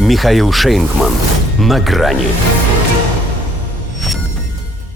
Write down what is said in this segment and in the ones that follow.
Михаил Шейнгман. На грани.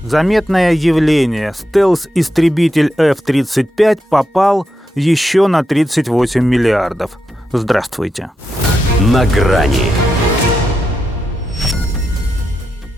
Заметное явление. Стелс-истребитель F-35 попал еще на 38 миллиардов. Здравствуйте. На грани.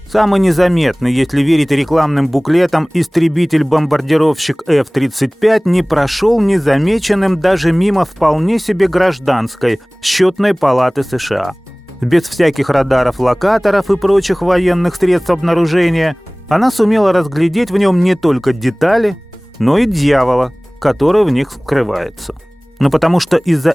Самый незаметный, если верить рекламным буклетам, истребитель-бомбардировщик F-35 не прошел незамеченным даже мимо вполне себе гражданской счетной палаты США. Без всяких радаров-локаторов и прочих военных средств обнаружения она сумела разглядеть в нем не только детали, но и дьявола, который в них скрывается но потому что из-за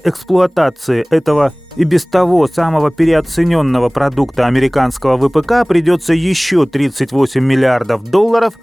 эксплуатации этого и без того самого переоцененного продукта американского ВПК придется еще 38 миллиардов долларов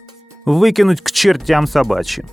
выкинуть к чертям собачьим.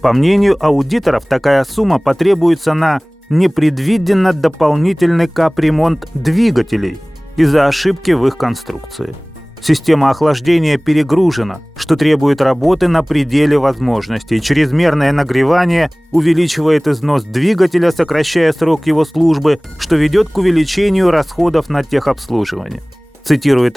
По мнению аудиторов, такая сумма потребуется на непредвиденно дополнительный капремонт двигателей из-за ошибки в их конструкции. Система охлаждения перегружена, что требует работы на пределе возможностей. Чрезмерное нагревание увеличивает износ двигателя, сокращая срок его службы, что ведет к увеличению расходов на техобслуживание. Цитирует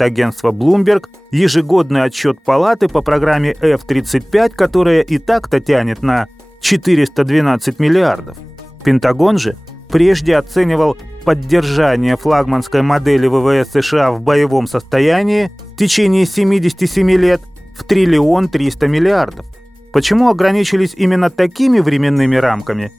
агентство Bloomberg ежегодный отчет палаты по программе F-35, которая и так-то тянет на 412 миллиардов. Пентагон же прежде оценивал поддержание флагманской модели ВВС США в боевом состоянии в течение 77 лет в триллион 300 миллиардов. Почему ограничились именно такими временными рамками,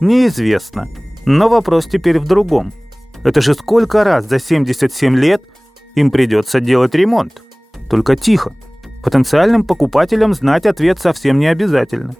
неизвестно. Но вопрос теперь в другом. Это же сколько раз за 77 лет им придется делать ремонт? Только тихо. Потенциальным покупателям знать ответ совсем не обязательно.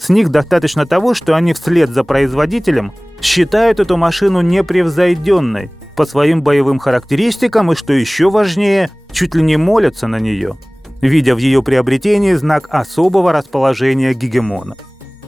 С них достаточно того, что они вслед за производителем считают эту машину непревзойденной по своим боевым характеристикам и, что еще важнее, чуть ли не молятся на нее, видя в ее приобретении знак особого расположения гегемона.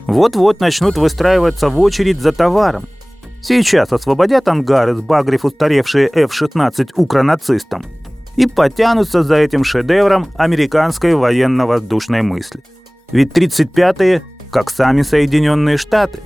Вот-вот начнут выстраиваться в очередь за товаром. Сейчас освободят ангары, сбагрив устаревшие F-16 укронацистам, и потянутся за этим шедевром американской военно-воздушной мысли. Ведь 35-е как сами Соединенные Штаты.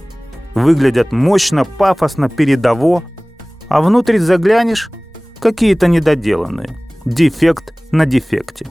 Выглядят мощно, пафосно, передово, а внутрь заглянешь – какие-то недоделанные. Дефект на дефекте.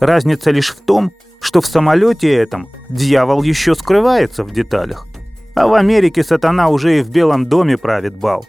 Разница лишь в том, что в самолете этом дьявол еще скрывается в деталях. А в Америке сатана уже и в Белом доме правит бал.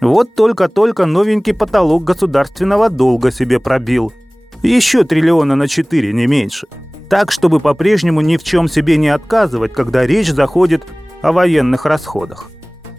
Вот только-только новенький потолок государственного долга себе пробил. Еще триллиона на четыре, не меньше – так, чтобы по-прежнему ни в чем себе не отказывать, когда речь заходит о военных расходах.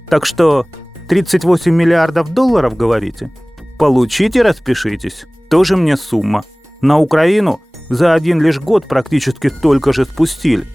Так что 38 миллиардов долларов, говорите? Получите, распишитесь. Тоже мне сумма. На Украину за один лишь год практически столько же спустили.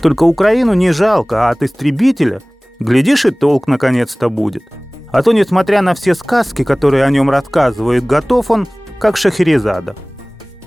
Только Украину не жалко, а от истребителя, глядишь, и толк наконец-то будет. А то, несмотря на все сказки, которые о нем рассказывают, готов он, как Шахерезада.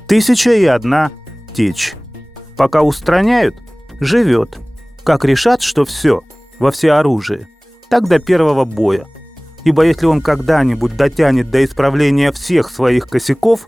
Тысяча и одна течь. Пока устраняют, живет. Как решат, что все, во всеоружии, так до первого боя. Ибо если он когда-нибудь дотянет до исправления всех своих косяков,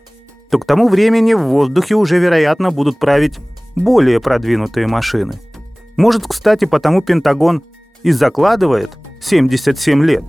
то к тому времени в воздухе уже, вероятно, будут править более продвинутые машины. Может, кстати, потому Пентагон и закладывает 77 лет,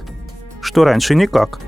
что раньше никак.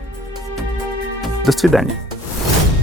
До свидания.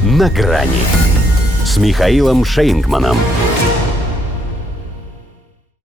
На грани с Михаилом Шейнгманом.